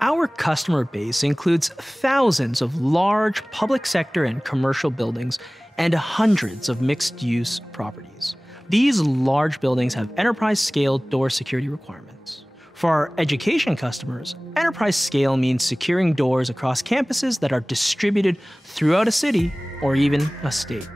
Our customer base includes thousands of large public sector and commercial buildings and hundreds of mixed use properties. These large buildings have enterprise scale door security requirements. For our education customers, enterprise scale means securing doors across campuses that are distributed throughout a city or even a state.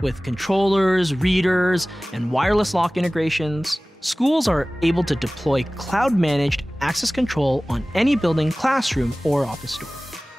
With controllers, readers, and wireless lock integrations, schools are able to deploy cloud managed access control on any building, classroom, or office door.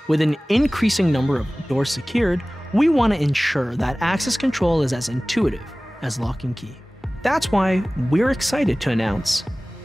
With an increasing number of doors secured, we want to ensure that access control is as intuitive as lock and key. That's why we're excited to announce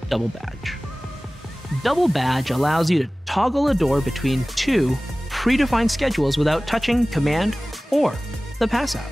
Double Badge. Double Badge allows you to toggle a door between two predefined schedules without touching Command or the Pass app.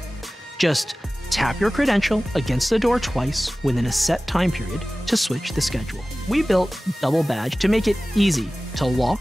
Just tap your credential against the door twice within a set time period to switch the schedule. We built Double Badge to make it easy to lock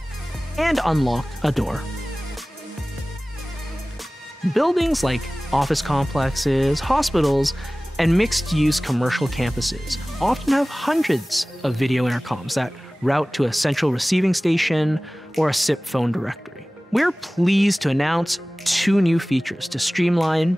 and unlock a door. Buildings like office complexes, hospitals, and mixed use commercial campuses often have hundreds of video intercoms that route to a central receiving station or a SIP phone directory. We're pleased to announce two new features to streamline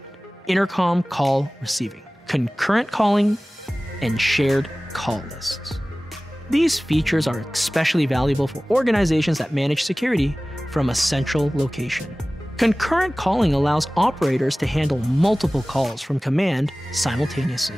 intercom call receiving, concurrent calling, and shared call lists. These features are especially valuable for organizations that manage security from a central location. Concurrent calling allows operators to handle multiple calls from command simultaneously.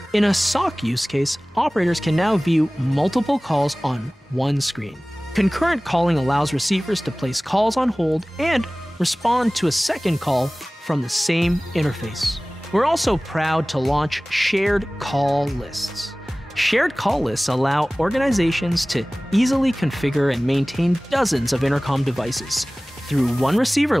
In a SOC use case, operators can now view multiple calls on one screen. Concurrent calling allows receivers to place calls on hold and respond to a second call from the same interface. We're also proud to launch shared call lists. Shared call lists allow organizations to easily configure and maintain dozens of intercom devices through one receiver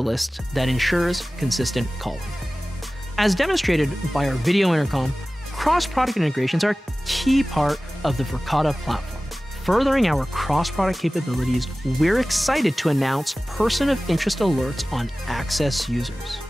list that ensures consistent calling. As demonstrated by our video intercom, cross product integrations are a key part of the Verkada platform. Furthering our cross product capabilities, we're excited to announce person of interest alerts on access users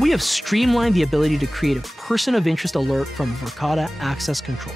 we have streamlined the ability to create a person of interest alert from Verkada Access Control.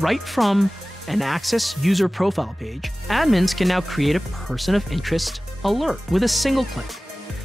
Right from an Access user profile page, admins can now create a person of interest alert with a single click.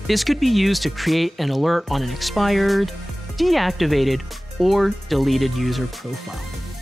This could be used to create an alert on an expired, deactivated, or deleted user profile.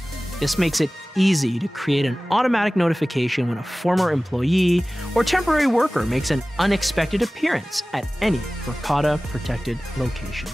This makes it easy to create an automatic notification when a former employee or temporary worker makes an unexpected appearance at any Verkada protected location.